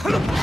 Hello!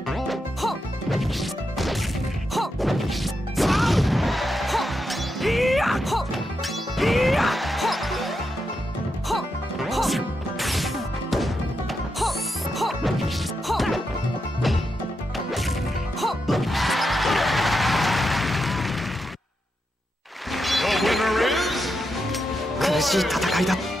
しい戦いだ。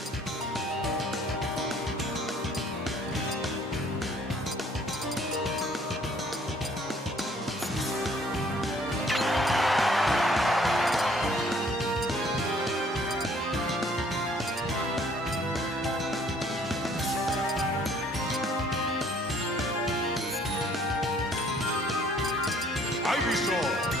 Ivysaur.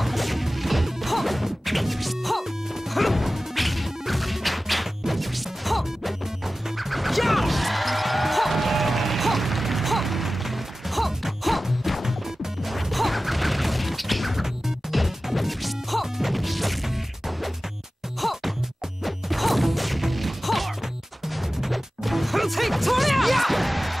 Thank you.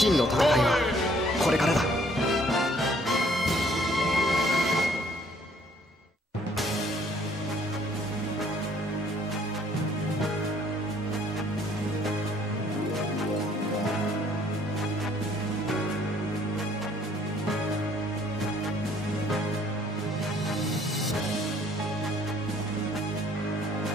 真の戦いはこれからだ